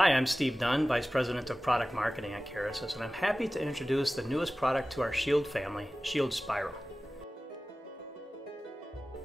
Hi, I'm Steve Dunn, Vice President of Product Marketing at Kerecis, and I'm happy to introduce the newest product to our Shield family, Shield Spiral.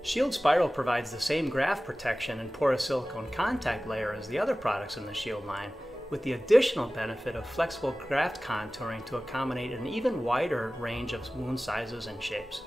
Shield Spiral provides the same graft protection and porous silicone contact layer as the other products in the Shield line, with the additional benefit of flexible graft contouring to accommodate an even wider range of wound sizes and shapes.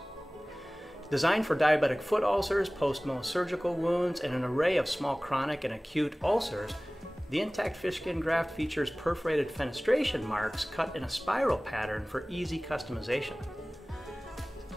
Designed for diabetic foot ulcers, post-Mohs surgical wounds, and an array of small chronic and acute ulcers, the intact fish skin graft features perforated fenestration marks cut in a spiral pattern for easy customization.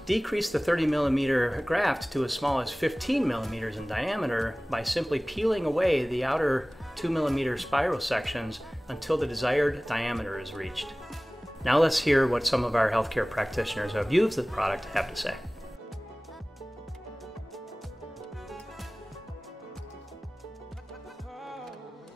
Decrease the 30 millimeter graft to as small as 15 millimeters in diameter by simply peeling away the outer 2 millimeter spiral sections until the desired diameter is reached. Now let's hear what some of our healthcare practitioners who have used the product have to say.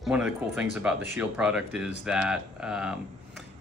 One of the cool things about the Shield product is that um,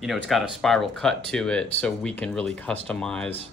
you know it's got a spiral cut to it, so we can really customize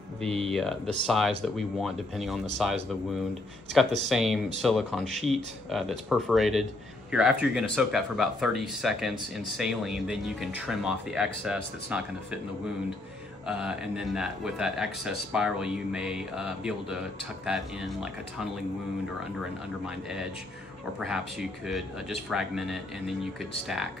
the uh, the size that we want depending on the size of the wound. It's got the same silicone sheet uh, that's perforated. Here, after you're going to soak that for about 30 seconds in saline, then you can trim off the excess that's not going to fit in the wound. Uh, and then that with that excess spiral, you may uh, be able to tuck that in like a tunneling wound or under an undermined edge or perhaps you could uh, just fragment it and then you could stack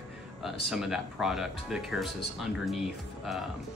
uh, some of that product, the Kerecis, underneath um,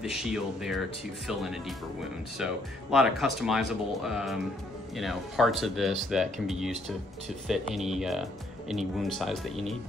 the shield there to fill in a deeper wound. So a lot of customizable, um, you know, parts of this that can be used to, to fit any, uh, any wound size that you need.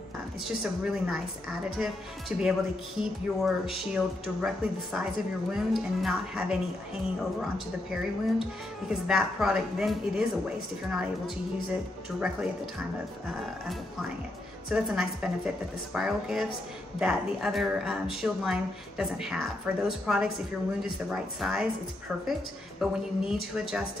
Um, it's just a really nice additive to be able to keep your shield directly the size of your wound and not have any hanging over onto the peri wound because that product then it is a waste if you're not able to use it directly at the time of, uh, of applying it. So that's a nice benefit that the Spiral gives that the other um, shield line doesn't have. For those products, if your wound is the right size, it's perfect. But when you need to adjust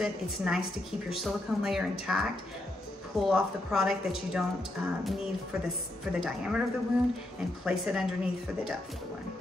it, it's nice to keep your silicone layer intact pull off the product that you don't um, need for, this, for the diameter of the wound and place it underneath for the depth of the wound.